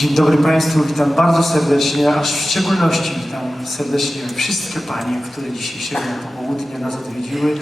Dzień dobry Państwu, witam bardzo serdecznie, aż w szczególności witam serdecznie wszystkie Panie, które dzisiejszego popołudnia nas odwiedziły,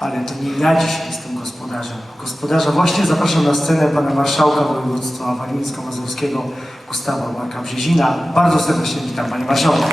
ale to nie ja dzisiaj jestem gospodarzem. Gospodarza właśnie zapraszam na scenę Pana Marszałka Województwa Warmińsko-Mazurskiego Gustawa Marka Brzezina. Bardzo serdecznie witam Panie Marszałku.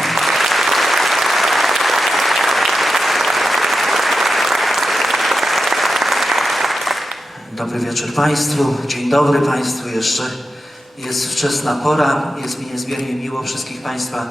Dobry wieczór Państwu, dzień dobry Państwu jeszcze. Jest wczesna pora, jest mi niezmiernie miło wszystkich Państwa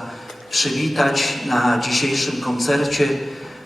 przywitać na dzisiejszym koncercie,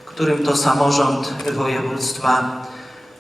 którym to samorząd województwa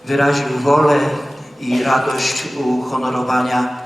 wyraził wolę i radość uhonorowania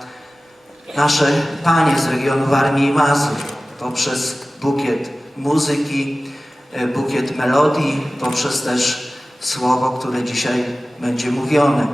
nasze panie z regionu Warmii i Mazur poprzez bukiet muzyki, e, bukiet melodii, poprzez też słowo, które dzisiaj będzie mówione.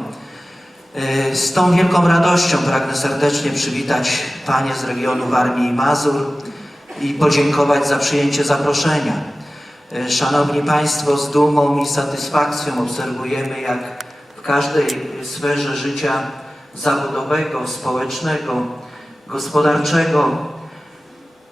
E, Z tą wielką radością pragnę serdecznie przywitać panie z regionu Warmii i Mazur i podziękować za przyjęcie zaproszenia. E, Szanowni Państwo, z dumą i satysfakcją obserwujemy, jak w każdej sferze życia zawodowego, społecznego, gospodarczego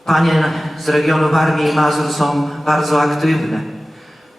panie z regionu Warmii i Mazur są bardzo aktywne,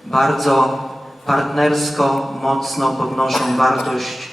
bardzo partnersko, mocno podnoszą wartość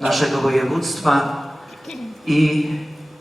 naszego województwa i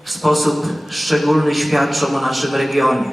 w sposób szczególny świadczą o naszym regionie.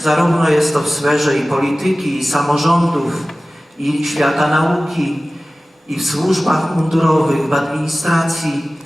Zarówno jest to w sferze i polityki, i samorządów, i świata nauki, i w służbach mundurowych, w administracji.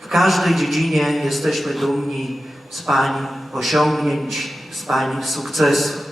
W każdej dziedzinie jesteśmy dumni z Pań osiągnięć, z Pań sukcesów.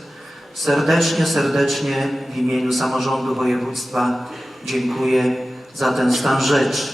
Serdecznie, serdecznie w imieniu samorządu województwa dziękuję za ten stan rzeczy.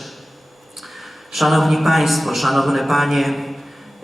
Szanowni Państwo, Szanowne Panie,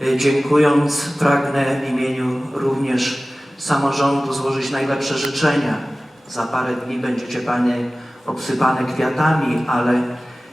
y, dziękując pragnę w imieniu również samorządu złożyć najlepsze życzenia. Za parę dni będziecie Panie obsypane kwiatami, ale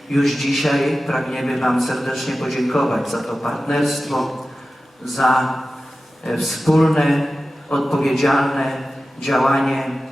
już dzisiaj pragniemy Wam serdecznie podziękować za to partnerstwo, za e, wspólne, odpowiedzialne działanie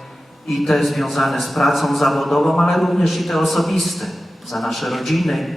i te związane z pracą zawodową, ale również i te osobiste, za nasze rodziny,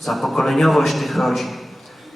za pokoleniowość tych rodzin.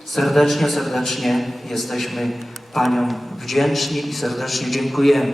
Serdecznie, serdecznie jesteśmy Paniom wdzięczni i serdecznie dziękujemy.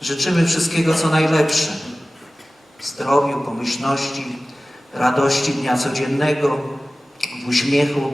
Życzymy wszystkiego, co najlepsze. Zdrowiu, pomyślności, radości dnia codziennego, w uśmiechu.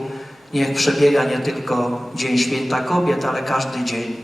Niech przebiega nie tylko Dzień Święta Kobiet, ale każdy dzień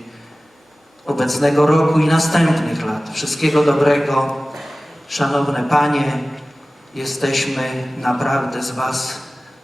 obecnego roku i następnych lat. Wszystkiego dobrego, szanowne Panie. Jesteśmy naprawdę z Was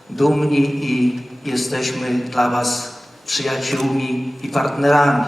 dumni i jesteśmy dla Was przyjaciółmi i partnerami.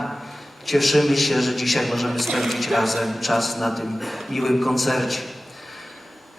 Cieszymy się, że dzisiaj możemy spędzić razem czas na tym miłym koncercie.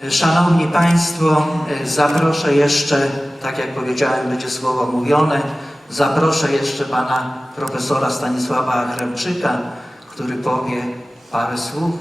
Szanowni Państwo, zaproszę jeszcze, tak jak powiedziałem, będzie słowo mówione, zaproszę jeszcze Pana profesora Stanisława Achremczyka, który powie parę słów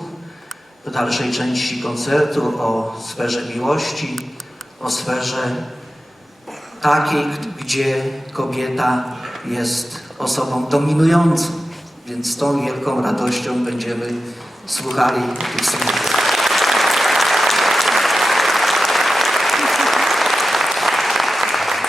w dalszej części koncertu o sferze miłości, o sferze takiej, gdzie kobieta jest osobą dominującą. Więc z tą wielką radością będziemy słuchali tych słów.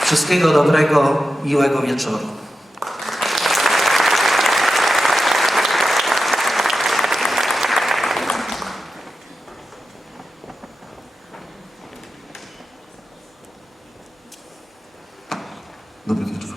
Wszystkiego dobrego, miłego wieczoru. Dobry wieczór.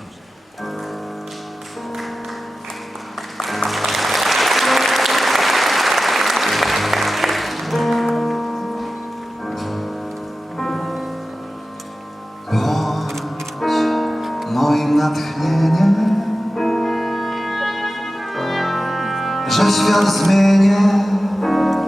Bądź że świat zmienię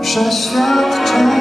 przeświadczeniem.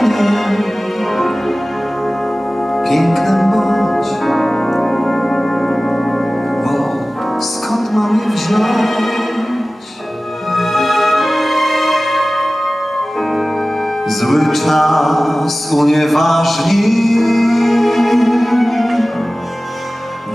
Zły czas unieważni,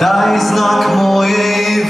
daj znak mojej.